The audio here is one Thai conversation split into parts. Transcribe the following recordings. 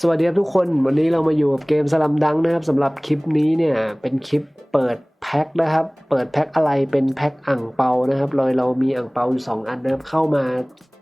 สวัสดีครับทุกคนวันนี้เรามาอยู่กับเกมสลัมดังนะครับสำหรับคลิปนี้เนี่ยเป็นคลิปเปิดแพ็คนะครับ เปิดแพ็คอะไรเป็นแพ็คอ่างเปานะครับเราเรามีอ่างเปาอยู่สองอันนะครับ เข้ามา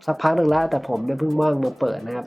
สักพักหนึ่งแล้วแต่ผมเนี่ยเพิ่งว่างมาเปิดนะครับ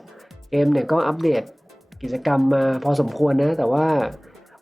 เกมเนี่ยก็อัปเดตกิจกรรมมาพอสมควรนะแต่ว่า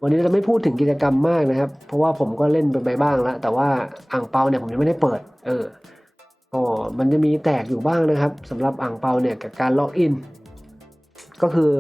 วันนี้เราไม่พูดถึงกิจกรรมมากนะครับ เพราะว่าผมก็เล่นไปบ้างแล้วแต่ว่าอ่างเปาเนี่ยผมยังไม่ได้เปิด เออก็มันจะมีแตกอยู่บ้างนะครับสำหรับอ่างเปาเนี่ยกับการล็อกอิน ก็คือ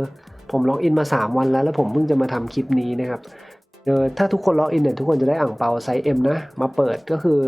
ผมล็อกอินมา 3 วันแล้ว แล้วผมเพิ่งจะมาทำคลิปนี้นะครับเออถ้าทุกคนล็อกอินเนี่ยทุกคนจะได้อ่างเปาไซส์ M นะ มาเปิดก็คือ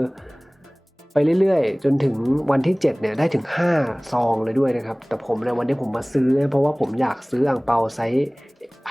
ไปเรื่อยๆ จนถึงวันที่ 7 เนี่ยได้ถึง 5 ซองเลยด้วยนะครับ แต่ผมในวันนี้ผมมาซื้อนะเพราะว่าผมอยากซื้ออ่างเปาไซส์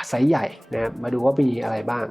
ไซส์ใหญ่นะครับมาดูว่ามีอะไรบ้าง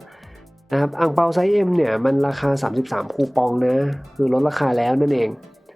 นะครับอ่างเปาไซส์ M เนี่ยมันราคา 33 คูปองนะ คือลดราคาแล้วนั่นเอง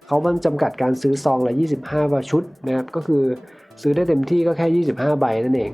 เขาบังจำกัดการซื้อซองละ 25บาชุดนะครับก็คือ ซื้อได้เต็มที่ก็แค่ 25 ใบนั่นเอง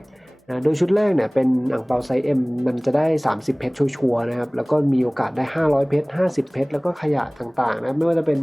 นะโดยชุดแรกเนี่ยเป็นอ่างเปาไซส์ M มันจะได้ 30 เพชรชัวร์นะครับ แล้วก็มีโอกาสได้ 500 เพชร 50 เพชร แล้วก็ขยะต่างๆนะ ไม่ว่าจะเป็น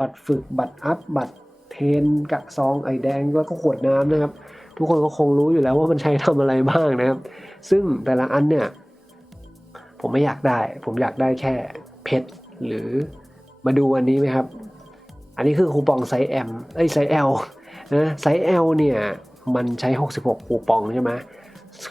บัตรฝึก บัตรอัพ บัตรเทนกะซอง ไอแดง แล้วก็ขวดน้ำนะครับ ทุกคนก็คงรู้อยู่แล้วว่ามันใช้ทำอะไรบ้างนะครับ ซึ่งแต่ละอันเนี่ย ผมไม่อยากได้ ผมอยากได้แค่เพชร หรือมาดูอันนี้ไหมครับ อันนี้คือคูปองไซส์ M เอ้ยไซส์ L นะไซส์ L เนี่ยมันใช้ 66 คูปองใช่ไหม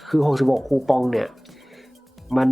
คือ 66 คูปองเนี่ยมัน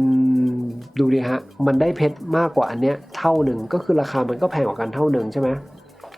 ดูดิฮะ มันได้เพชรมากกว่าอันเนี้ยเท่าหนึ่งก็คือราคามันก็แพงกว่ากันเท่าหนึ่งใช่ไหม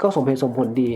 ก็สมเหตุสมผลดี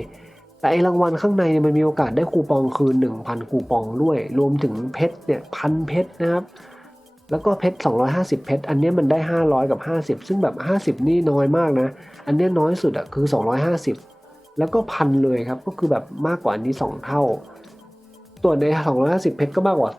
แต่ไอรางวัลข้างในเนี่ยมันมีโอกาสได้คูปองคืน 1,000 คูปองด้วย รวมถึงเพชรเนี่ยพันเพชรนะครับ แล้วก็เพชร 250 เพชร อันเนี้ยมันได้ 500 กับ 50 ซึ่งแบบ 50 นี่น้อยมากนะ อันเนี้ยน้อยสุดอะคือ 250 แล้วก็พันเลยครับ ก็คือแบบมากกว่าอันนี้ 2 เท่าตัวใน 250 เพชรก็มากกว่า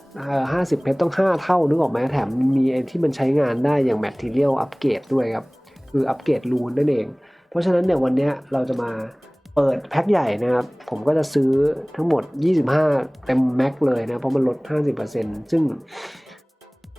50 เพชรต้อง 5 เท่า นึกออกไหมแถมมีไอ้ที่มันใช้งานได้อย่าง Material Upgrade ด้วยครับ คืออัปเกรดรูนนั่นเอง เพราะฉะนั้นเนี่ยวันนี้เราจะมาเปิดแพ็คใหญ่นะครับ ผมก็จะซื้อทั้งหมด 25 เต็มแม็กเลยนะ เพราะมันลด 50%ซึ่ง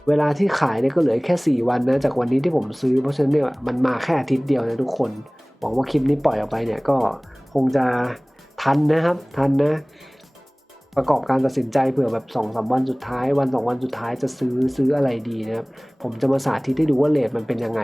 เวลาที่ขายเนี่ยก็เหลือแค่ 4 วันนะ จากวันนี้ที่ผมซื้อ เพราะฉะนั้นเนี่ยมันมาแค่อาทิตย์เดียวนะทุกคน หวังว่าคลิปนี้ปล่อยออกไปเนี่ยก็ คงจะทันนะครับ ทันนะ ประกอบการตัดสินใจเผื่อแบบ2อสวันสุดท้าย วัน2วันสุดท้ายจะซื้อซื้ออะไรดีนะครับ ผมจะมาสาธิตให้ดูว่าเลทมันเป็นยังไง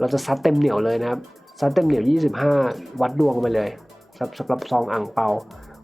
เราจะซัดเต็มเหนียวเลยนะครับซัดเต็มเหนียว 25 วัดดวงไปเลยสำหรับสำรับซองอ่างเปา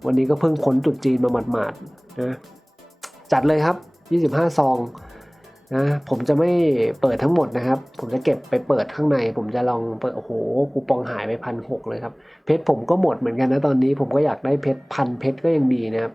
วันนี้ก็เพิ่งพ้นตรุดจีนมาหมาดๆนะจัดเลยครับ 25 ซอง นะผมจะไม่เปิดทั้งหมดนะครับ ผมจะเก็บไปเปิดข้างใน ผมจะลองเปิดโอ้โหคูปองหายไปพันหกเลยครับ เพชรผมก็หมดเหมือนกันนะตอนนี้ ผมก็อยากได้เพชรพันเพชรก็ยังดีนะครับ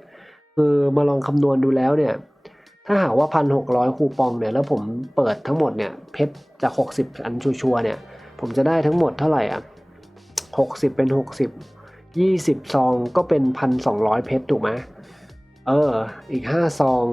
คือมาลองคำนวณดูแล้วเนี่ย ถ้าหากว่าพันหกร้อยคูปองเนี่ยแล้วผมเปิดทั้งหมดเนี่ยเพชรจากหกสิบอันชัวร์เนี่ย ผมจะได้ทั้งหมดเท่าไหร่อะหกสิบเป็นหกสิบยี่สิบซองก็เป็นพันสองร้อยเพชรถูกไหมเออ อีกห้าซอง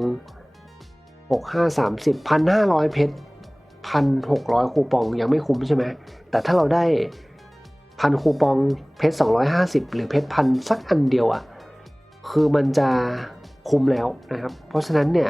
หกห้าสามสิบพันห้าร้อยเพชรพันหกร้อยคูปองยังไม่คุ้มใช่ไหม แต่ถ้าเราได้พันคูปองเพชรสองร้อยห้าสิบหรือเพชรพันสักอันเดียวอะ่ะ คือมันจะคุ้มแล้วนะครับ เพราะฉะนั้นเนี่ย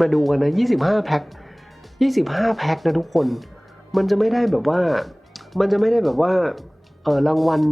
มาดูกันนะยี่สิบห้าแพ็คยี่สิบห้าแพ็คนะทุกคน มันจะไม่ได้แบบว่า มันจะไม่ได้แบบว่า เออรางวัล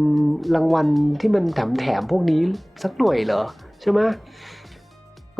รางวัลที่มันแถมแถมพวกนี้สักหน่อยเหรอ ใช่ไหม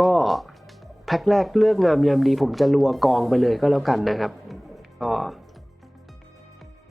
ก็ แพ็คแรกเลือกงามยามดี ผมจะรัวกองไปเลยก็แล้วกันนะครับ ก็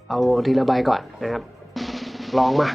เอาทีละใบก่อนนะครับ ลองมา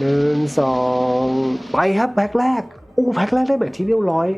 หนึ่งสองไปครับแพ็คแรกโอ้แพ็คแรกได้แมทที่เรียวร้อย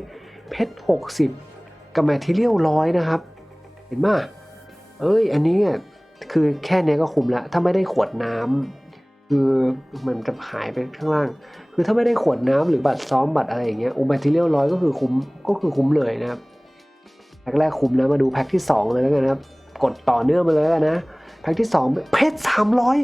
เพชรหกสิบกับแมทที่เรียวร้อยนะครับ เห็นไหมเอ้ย อันนี้เนี่ยคือแค่เนี้ยก็คุ้มแล้วถ้าไม่ได้ขวดน้ำ คือมันจะหายไปข้างล่าง คือถ้าไม่ได้ขวดน้ำหรือบัตรซ้อมบัตรอะไรอย่างเงี้ยโอแมทเรียลร้อยก็คือคุ้มก็คือคุ้มเลยนะครับแพ็คแรกคุ้มนะมาดูแพ็คที่สองเลยแล้วกันนะครับ กดต่อเนื่องมาเลยแล้วกันนะ แพ็คที่สองเพชรสามร้อย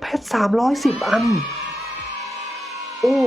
เพชรสามร้อยสิบอัน โอ้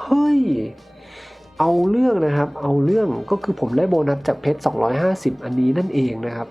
เฮ้ยเอาเรื่องนะครับ เอาเรื่องก็คือผมได้โบนัสจากเพชร 250 อันนี้นั่นเองนะครับ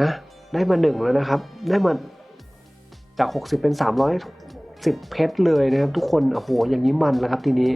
นะ ได้มาหนึ่งแล้วนะครับ ได้มา จาก 60 เป็น 310 เพชรเลยนะครับทุกคนโอ้โหอย่างนี้มันแล้วครับทีนี้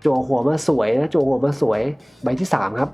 โจหัวมาสวยนะโจหัวมาสวยใบที่ 3 ครับ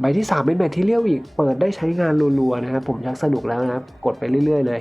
ใบที่ 3 เป็นแมทที่เรียวอีกเปิดได้ใช้งานรัวๆนะครับผมชักสนุกแล้วนะครับกดไปเรื่อยๆเลย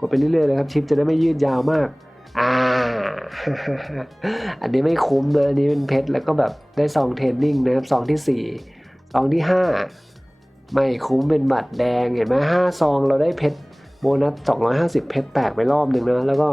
กดไปเรื่อยๆเลยครับชิปจะได้ไม่ยืดยาวมากอ่าอันนี้ไม่คุ้มเลยอันนี้เป็นเพชรแล้วก็แบบได้ซองเทรนนิ่งนะครับซองที่สี่ซองที่ห้าไม่คุ้มเป็นบัตรแดงเห็นไหมห้าซองเราได้เพชร โบนัสสองร้อยห้าสิบเพชรแตกไปรอบหนึ่งนะแล้วก็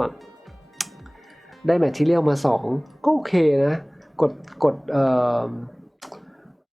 ได้แมทที่เรียกมาสองก็โอเคนะ กดกดเอ่อ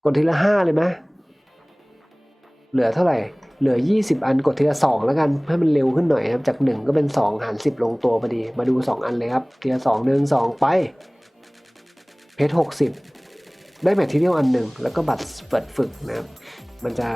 กดทีละห้าเลยไหมเหลือเท่าไหร่ เหลือ 20 อันกดทีละ 2 แล้วกัน ให้มันเร็วขึ้นหน่อยครับ จาก 1 ก็เป็น 2 หาร 10 ลงตัวพอดี มาดู 2 อันเลยครับ ทีละ 2 1 2 ไป เพชร 60 ได้แมทที่เดียวอันหนึ่งแล้วก็บัตรเปิดฝึกนะครับมันจะ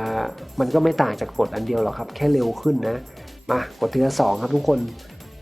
มันก็ไม่ต่างจากกดอันเดียวหรอกครับ แค่เร็วขึ้นนะ มากดทีละ2ครับทุกคน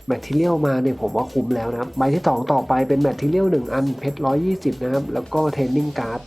แมทเทียลมาเนี่ยผมว่าคุ้มแล้วนะครับใบที่ 2 ต่อไปเป็นแมทเทียลหนึ่งอันเพชร120นะครับ แล้วก็เทนนิ่งการ์ด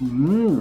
อืม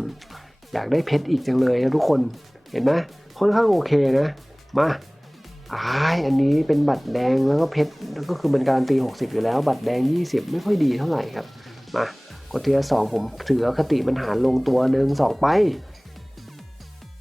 อยากได้เพชรอีกจังเลยนะทุกคนเห็นไหมค่อนข้างโอเคนะ มาอายอันนี้เป็นบัตรแดงแล้วก็เพชรแล้วก็คือมันการันตี 60 อยู่แล้ว บัตรแดง 20 ไม่ค่อยดีเท่าไหร่ครับ มากดเทีละสองผมถือคติมันหารลงตัวหนึ่งสองไป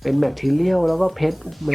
เป็นแมทเทียลแล้วก็เพชรแหม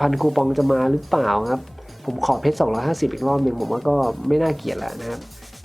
พันคูปองจะมาหรือเปล่าครับ ผมขอเพชร 250 อีกรอบหนึ่งผมว่าก็ไม่น่าเกลียดแล้วนะครับ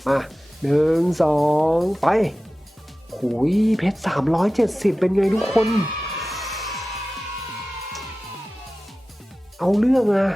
มาหนึ่งสองไปหุยเพชร 370 เป็นไงทุกคน เอาเรื่องนะ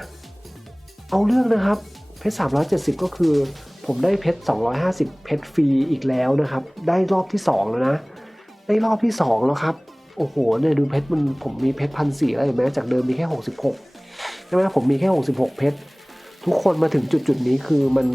เอาเรื่องนะครับ เพชร 370 ก็คือ ผมได้เพชร 250 เพชรฟรีอีกแล้วนะครับ ได้รอบที่ 2 แล้วนะ ได้รอบที่ 2 แล้วครับ โอ้โหเนี่ยดูเพชรมันผมมีเพชรพันสี่แล้วเห็นไหมจากเดิมมีแค่66ใช่ไหมผมมีแค่66เพชรทุกคนมาถึงจุดจุดนี้คือมัน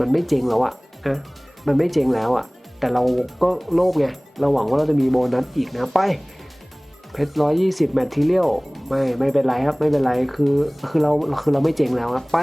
มันไม่เจงแล้วอะนะมันไม่เจงแล้วอะแต่เราก็โลภไงเราหวังว่าเราจะมีโบนัสอีกนะไปเพชรร้อยยี่สิบแมททีเรียลไม่ไม่เป็นไรครับไม่เป็นไรคือคือเราคือเราไม่เจงแล้วครับไป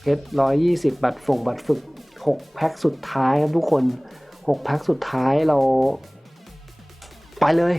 เพชรร้อยยี่สิบบัตรฝงบัตรฝึกหกแพ็คสุดท้ายครับทุกคนหกแพ็คสุดท้ายเรา ไปเลย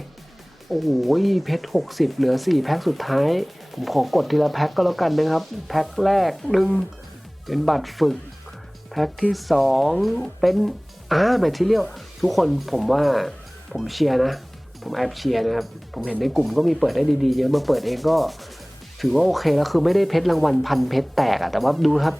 โอ้โหเพชรหกสิบเหลือสี่แพ็คสุดท้าย ผมขอกดทีละแพ็คก็แล้วกันนะครับ แพ็คแรกหนึ่งเป็นบัตรฝึก แพ็คที่สองเป็นอ่าแมททีเรียลทุกคนผมว่าผมเชียร์นะ ผมแอบเชียร์นะครับ ผมเห็นในกลุ่มก็มีเปิดได้ดีๆเยอะมาเปิดเองก็ ถือว่าโอเคแล้วคือไม่ได้เพชรรางวัลพันเพชรแตกอะแต่ว่าดูครับ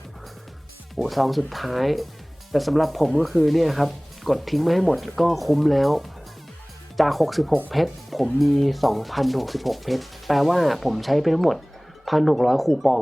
โอ้ซองสุดท้าย แต่สำหรับผมก็คือเนี่ยครับ กดทิ้งไม่ให้หมดก็คุ้มแล้ว จาก 66 เพชร ผมมี 2,066 เพชร แปลว่าผมใช้ไปทั้งหมด 1,600 คูปอง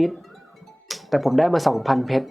นิดๆ แต่ผมได้มา 2,000 เพชร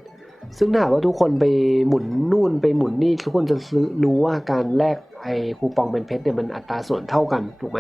ซึ่งถ้าว่าทุกคนไปหมุนนู่นไปหมุนนี่ทุกคนจะซื้อรู้ว่าการแลกไอ้คูปองเป็นเพชรเนี่ยมันอัตราส่วนเท่ากันถูกไหม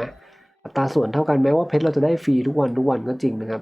อัตราส่วนเท่ากันแม้ว่าเพชรเราจะได้ฟรีทุกวันทุกวันก็จริงนะครับ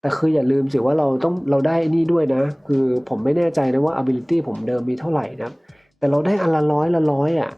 แต่คืออย่าลืมสิว่าเราต้องเราได้นี่ด้วยนะ คือผมไม่แน่ใจนะว่า ability ผมเดิมมีเท่าไหร่นะแต่เราได้อันละร้อยละร้อยอะ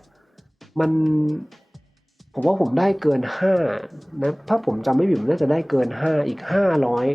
มัน ผมว่าผมได้เกินห้านะถ้าผมจำไม่ผิดผมน่าจะได้เกินห้าอีกห้าร้อย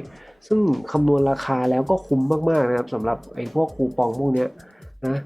ซึ่งคำนวณราคาแล้วก็คุ้มมากๆนะครับสำหรับไอ้พวกคูปองพวกเนี้ยนะ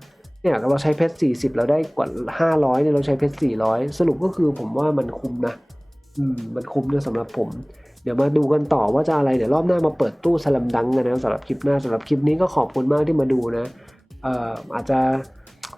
เนี่ยเราใช้เพชรสี่สิบเราได้กว่าห้าร้อยเนี่ยเราใช้เพชรสี่ร้อยสรุปก็คือผมว่ามันคุ้มนะอืมมันคุ้มนะสำหรับผม เดี๋ยวมาดูกันต่อว่าจะอะไรเดี๋ยวรอบหน้ามาเปิดตู้สลัมดังกันนะสำหรับคลิปหน้าสำหรับคลิปนี้ก็ขอบคุณมากที่มาดูนะเอ่ออาจจะ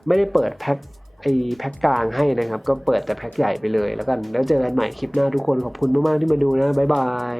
ไม่ได้เปิดแพ็ค ไอแพ็กกลางให้นะครับ ก็เปิดแต่แพ็กใหญ่ไปเลยแล้วกัน แล้วเจอกันใหม่คลิปหน้าทุกคนขอบคุณมากๆที่มาดูนะบ๊ายบาย